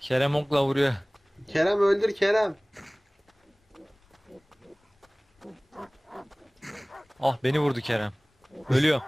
Kerem okla vuruyor. Kerem öldür Kerem. Ah beni vurdu Kerem. Ölüyor.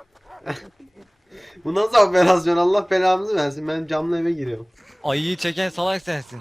Bu nasıl operasyon Allah belamızı versin ben camlı eve giriyorum. Ayıyı çeken salak sensin.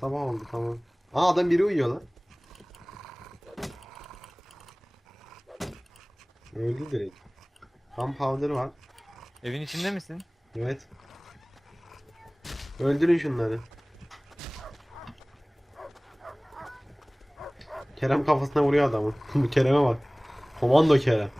Sabah oldu tamam. Aa adam biri uyuyor lan. Öldü direkt. Gunpowder var. Evin içinde misin? Evet. Öldürün şunları. Kerem kafasına vuruyor adamı. Bu Kerem'e bak. Komando Kerem.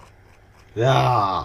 Ya.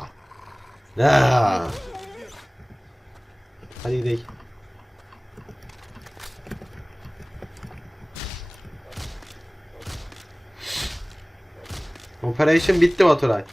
Ya. Hadi gidelim. Operation bitti Baturay.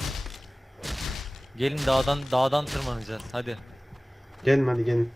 Gelin dağdan dağdan tırmanacağız. Hadi. Gelin hadi gelin.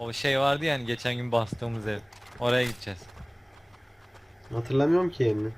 O şey vardı yani geçen gün bastığımız ev. Oraya gideceğiz. Hatırlamıyorum ki yerini.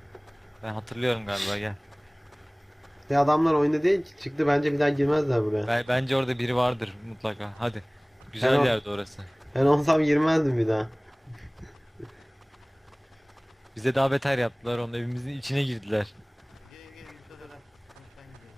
Ben hatırlıyorum galiba gel. Ya adamlar oyunda değil ki. Çıktı bence bir daha girmezler buraya. Ben, bence orada biri vardır mutlaka. Hadi. Güzel Tamam. yerde orası. Ben olsam girmezdim bir daha. Bize daha beter yaptılar onun evimizin içine girdiler.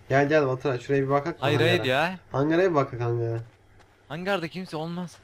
Gel gel Baturay şuraya bir bakak. mı Hayır hangara? hayır ya. Hangara bir bakak hangara. Hangarda kimse olmaz.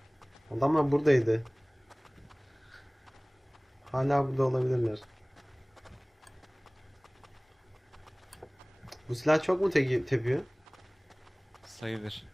Adamlar buradaydı. Hala burada olabilirler. Bu silah çok mu te tepiyor? Sayılır.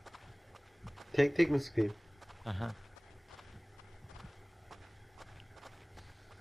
Tek tek mi sıkayım? Aha.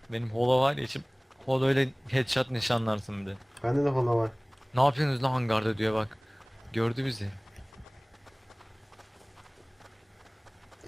Benim holo var ya içim. Holo ile headshot nişanlarsın bir de. Bende de hola var. Ne yapıyorsunuz lan hangarda diyor bak. Gördü bizi.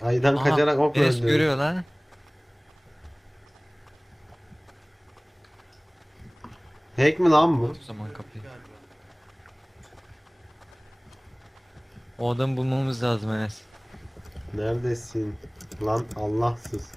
Aydan Aha, kaçarak ok Enes öldü. görüyor lan. Hack mi lan bu? O zaman kapıyı. O adamı bulmamız lazım Enes. Neredesin? Lan Allahsız.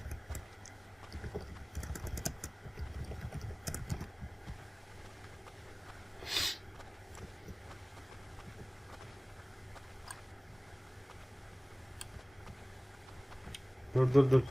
Dur dur dur.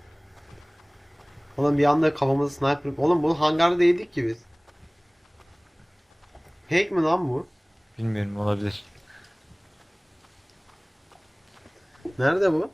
Oğlum bir anda kafamızı sniper... Oğlum bunu hangarda değildik ki biz. Hack mi lan bu? Bilmiyorum olabilir. Nerede bu?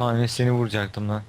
Lan Enes seni vuracaktım lan.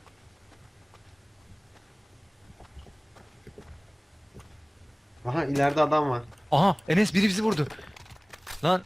Aha ileride adam var. Aha Enes biri bizi vurdu. Lan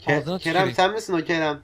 Ke- Ağzına Kerem tüküreyim. sen misin o Kerem?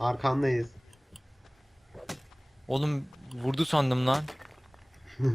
Arkandayız. oğlum vurdu sandım lan.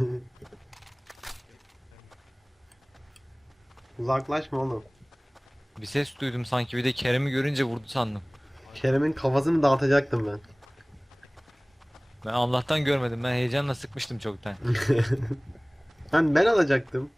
Uzaklaşma oğlum. Bir ses duydum sanki bir de Kerem'i görünce vurdu sandım. Kerem'in kafasını dağıtacaktım ben. Ben Allah'tan görmedim ben heyecanla sıkmıştım çoktan. Hani ben alacaktım.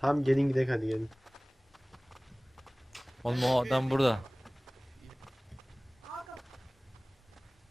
Tamam gelin gidelim hadi gelin. Oğlum o adam burada.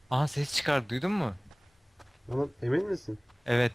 Aha ses çıkar duydun mu? Oğlum emin misin? Evet.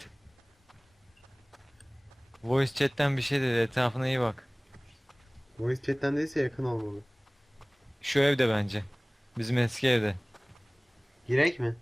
Voice chat'ten bir şey dedi etrafına iyi bak. Voice chat'ten değilse yakın olmalı. Şu evde bence. Bizim eski evde. Girek mi?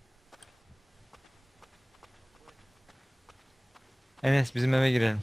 Enes bizim eve girelim.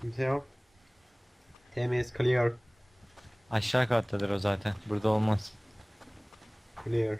Kimse yok. Temiz clear. Aşağı kattadır o zaten. Burada olmaz. Clear.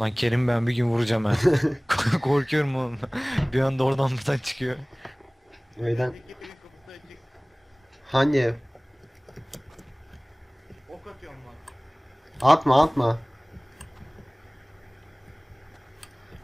Lan Kerim ben bir gün vuracağım ben. Korkuyorum oğlum. bir anda oradan buradan çıkıyor. Öyle. Hangi ev? Ok atıyorum lan. Atma atma.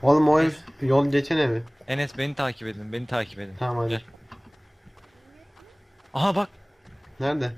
Oğlum o ev yol geçen evi. Enes beni takip edin. Beni takip edin. Tamam hadi. Gel. Aha bak. Nerede?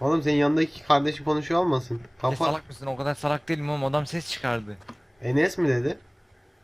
Oğlum senin yanındaki kardeşi konuşuyor olmasın? Ne Kafa. salak mısın? O kadar salak değilim oğlum. Adam ses çıkardı. Enes mi dedi?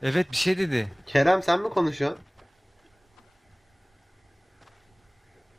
Evet bir şey dedi. Kerem sen mi konuşuyorsun?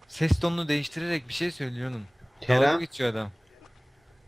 ses tonunu değiştirerek bir şey söylüyorum. Dalga Kerem geçiyor adam.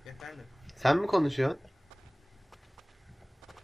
Efendim. sen mi konuşuyorsun?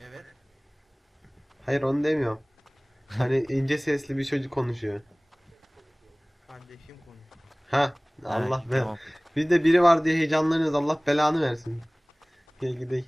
Evet. Hayır onu demiyorum. Hani ince sesli bir çocuk konuşuyor. Kardeşim konuşuyor. Ha Allah be. tamam. Bizde biri var diye heyecanlanıyoruz. Allah belanı versin. Gel gidelim.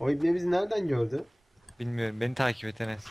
O ibne bizi nereden gördü? Bilmiyorum beni takip et Enes.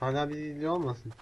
Hala bizi izliyor olmasın.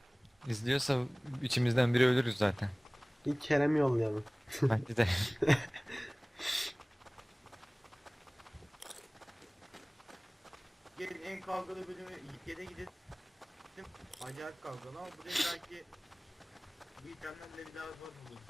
İzliyorsa içimizden biri ölürüz zaten. İlk Kerem'i yollayalım. Bence de. Gelin en kavgalı bölümü yere gidelim. Acayip kavgalı ama buraya belki bu itemlerle bir daha zor bulur.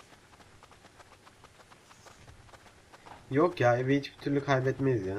Yok ya evi hiçbir türlü kaybetmeyiz ya.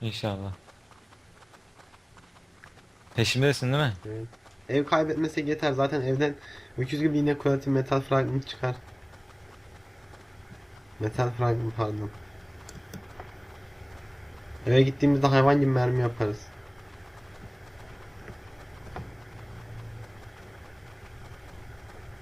İnşallah. Peşimdesin değil mi? Evet. Ev kaybetmesek yeter. Zaten evden öküz gibi yine quality metal fragment çıkar. Metal fragment pardon. Eve gittiğimizde hayvan gibi mermi yaparız.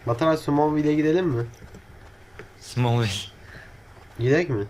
Bataray Smallville'e gidelim mi? Smallville. Gidek mi?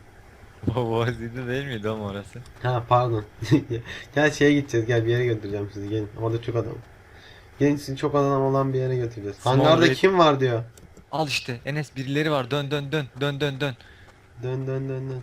Boğazi'de değil miydi oğlum orası? Ha pardon. gel şeye gideceğiz. Gel bir yere götüreceğim sizi. Gelin. Orada çok adam. Sizi çok adam olan bir yere götüreceğiz. Hangarda Smallville- kim var diyor. Al işte Enes birileri var dön dön dön dön dön dön. Dön dön dön dön.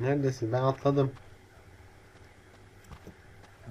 Neredesin? Ben atladım.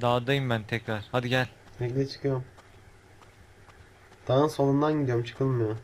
Dağdayım ben tekrar. Hadi gel. Bekle çıkıyorum. Dağın solundan gidiyorum çıkılmıyor.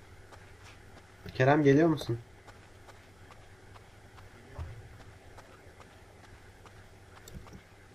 Kerem geliyor musun?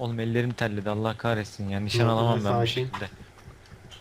Oğlum ellerim terledi Allah kahretsin ya. Nişan Yok, alamam dur, ben bu sakin. şekilde.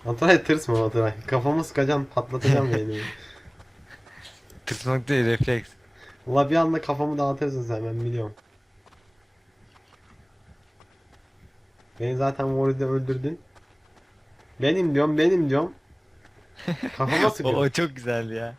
Baturay tırsma Baturay. Kafamı sıkacağım patlatacağım beynimi. Tırsmak değil refleks. Valla bir anda kafamı dağıtırsın sen ben biliyorum. Beni zaten Warrior'da öldürdün. Benim diyorum benim diyorum. Kafama o, sıkıyor. o çok güzel ya.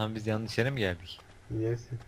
Lan biz yanlış yere mi geldik? Yersin.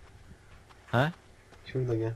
Ha? Şurada gel.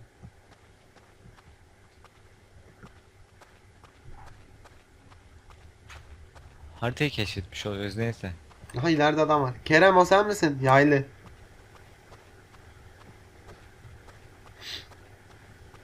Haritayı keşfetmiş oluyoruz neyse. Aha ileride adam var. Kerem o sen misin? Yaylı.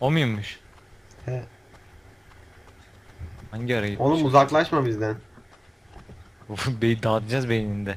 O muymuş? He. Hangi ara gitmiş? Oğlum uzaklaşma bizden. Beyi dağıtacağız beyninde.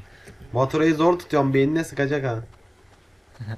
Baturayı zor tutuyorum beynine sıkacak ha.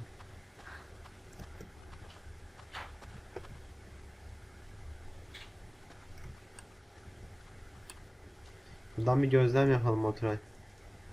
Buradan bir gözlem yapalım Baturay.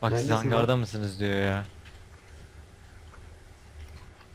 Bak siz Neredesin hangarda mısınız diyor ya.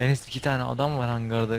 Enes iki tane adam var hangarda.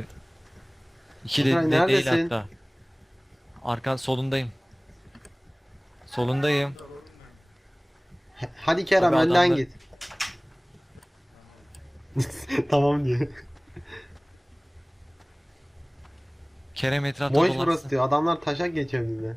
İki de, de değil neredesin? hatta. Arkan solundayım. Solundayım. He- Hadi Kerem Tabii önden adamlar- git. tamam diyor. Kerem etrafta Boş burası diyor. Adamlar taşak geçiyor bizde.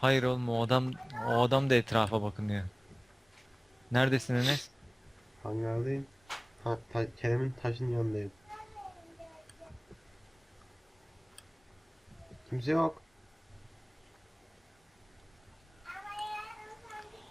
Hayır oğlum o adam o adam da etrafa bakınıyor. Neredesin Enes? Hangardayım. Ha, ta- Kerem'in taşın yanındayım. Kimse yok.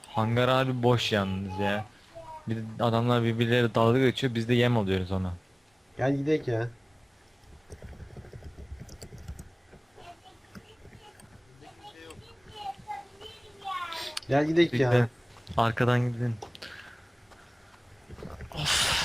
Hangar abi boş yalnız ya. Bir adamlar birbirleri dalga geçiyor biz de yem alıyoruz ona. Gel gidelim ya. Gel gidelim ya. de arkadan gidin. Of.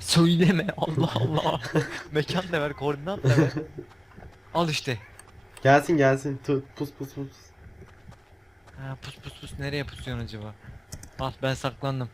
Söyleme Allah Allah. Mekan da ver, koordinat da ver. Al işte. Gelsin gelsin. Tut pus pus pus. Ha, pus pus pus nereye pusuyorsun acaba? Al ben saklandım.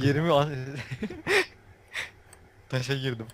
Yerimi al. Taşa girdim.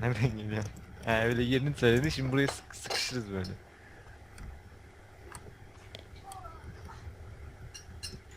Nereden geliyor? Ha öyle yerini söyledi şimdi buraya sık sıkışırız böyle.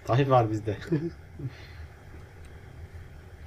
Taş var bizde.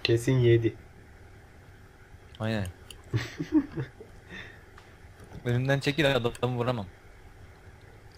Kesin yedi. Aynen. Önümden çekil adamı vuramam.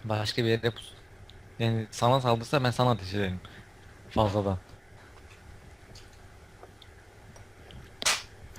Başka bir yere pus. Yani sana saldırsa ben sana ateş ederim. Fazladan.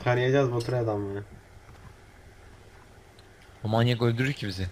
Tanıyacağız Batur adamı. O manyak öldürür ki bizi.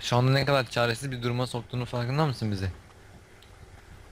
Şu anda ne kadar çaresiz bir duruma soktuğunu farkında mısın bizi?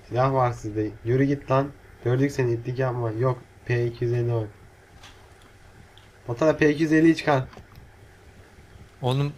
Silah var sizde. Yürü git lan. Gördük seni itlik yapma. Yok. P250 var. Batura P250'yi çıkar. Oğlum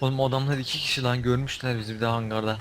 Oğlum adamlar iki kişi lan görmüşler bizi bir de hangarda.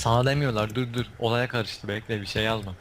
Sana demiyorlar dur dur olaya karıştı bekle bir şey yazma.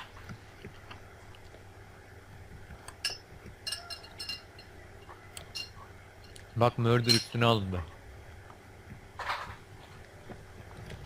Bak murder üstüne alındı.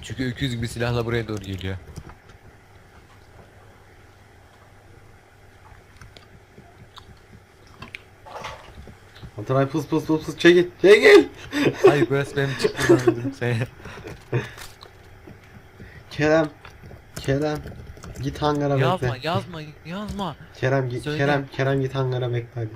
Çünkü öküz gibi silahla buraya doğru geliyor. Baturay pus pus pus pus çekil. Çekil. Hayır burası benim çık buradan öldürürüm seni. Kerem. Kerem. Git hangara yazma bekle. yazma yazma. Kerem git. Söyle. Kerem Kerem git hangara bekle hadi.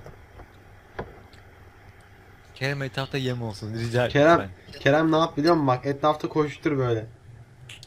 Kerem etrafta yem olsun rica ederim Kerem. ben. Kerem ne yap biliyor musun bak etrafta koştur böyle.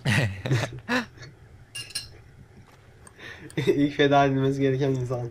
İlk feda edilmesi gereken insan.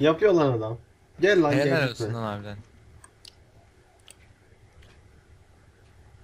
Yapıyor lan adam. Gel lan Helal gel olsun lan harbiden.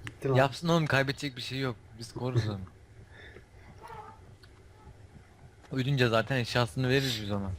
Gitti lan. Yapsın oğlum kaybedecek bir şey yok. Biz koruruz onu. Ölünce zaten eşyasını veririz biz ona.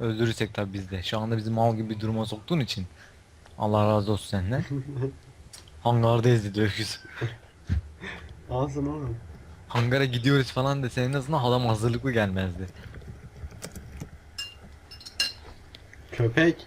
Öldürürsek tabi biz de. Şu anda bizi mal gibi bir duruma soktuğun için. Allah razı olsun senden. Hangardayız dedi öküz. Alsın oğlum. Hangara gidiyoruz falan dese en azından adam hazırlıklı gelmezdi. Köpek.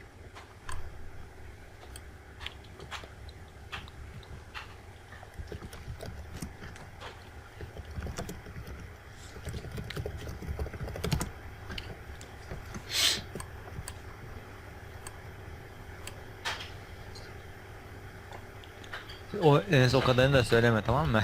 O Enes o kadarını da söyleme tamam mı?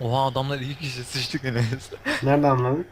Oha adamlar iki kişi sıçtık Enes. Nereden anladın?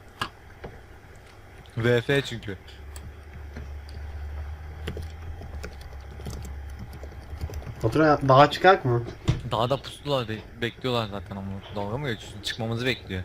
VF çünkü. Fatura dağa çıkak mı? Dağda pusular be- bekliyorlar zaten ama dalga mı geçiyorsun? Çıkmamızı bekliyor.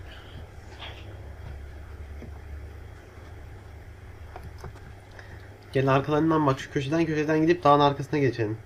Gel arkalarından bak şu köşeden köşeden gidip dağın arkasına geçelim.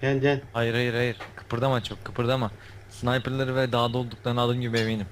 Gel gel. Hayır hayır hayır. Kıpırdama çok kıpırdama. Sniperları ve dağda olduklarını adım gibi eminim.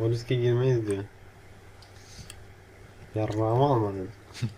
O riske girmeyiz diyor. Yarrağımı almadın.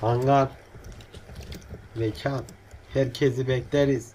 Hangar. Mekan. Herkesi bekleriz.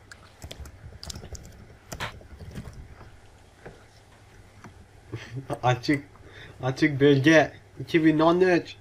Açık. Açık bölge. 2013.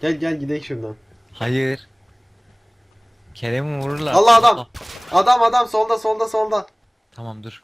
Gel gel gidelim şuradan. Hayır. Kerem'i vururlar. Allah adam. Adam adam solda solda solda. Tamam dur.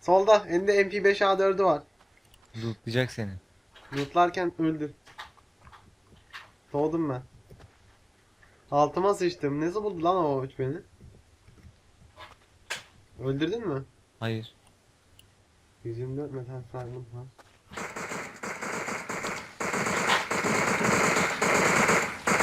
Solda. Elinde MP5A4'ü var. Lootlayacak seni. Lootlarken öldür. Doğdum ben. Altıma sıçtım. Nasıl buldu lan o uç beni? Öldürdün mü? Hayır. 124 metal fragment var.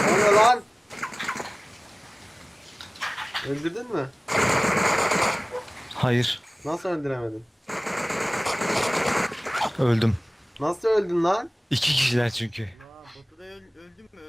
Ne oluyor lan? Öldürdün mü? Hayır. Nasıl öldüremedin? Öldüm. Nasıl öldün lan? İki kişiler çünkü. Aa Batu da öl- öldü mü öldürdü mü?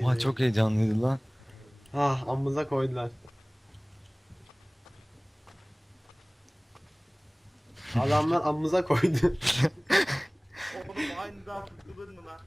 Oha çok heyecanlıydı lan. Ah amımıza koydular. Adamlar amımıza koydu. Oğlum aynı daha tutulur mu lan?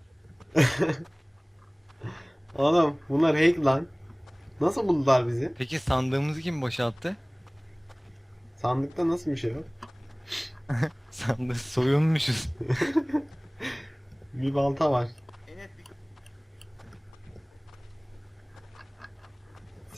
Oğlum bunlar hack lan. Nasıl buldular bizi? Peki sandığımızı kim boşalttı? Sandıkta nasıl bir şey yok? Sandığı soyulmuşuz. Bir balta var.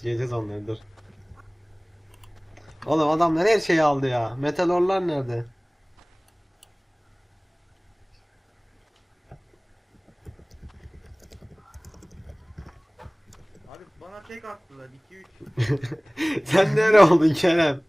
Yiyeceğiz onları dur. Oğlum adamlar her şeyi aldı ya. Metalorlar nerede? Abi bana tek attılar 2-3. Sen nere oldun Kerem?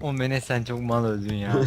O mene sen çok mal öldün ya.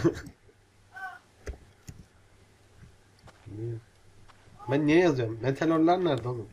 ben niye yazıyorum? Metalorlar nerede oğlum?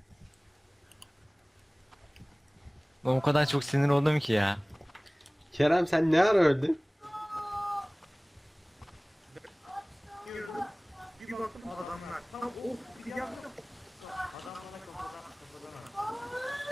Ben o kadar çok sinir oldum ki ya. Kerem sen ne ara öldün? Bir baktım adamlar. Tam of bir.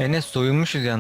Enes soyunmuşuz yani.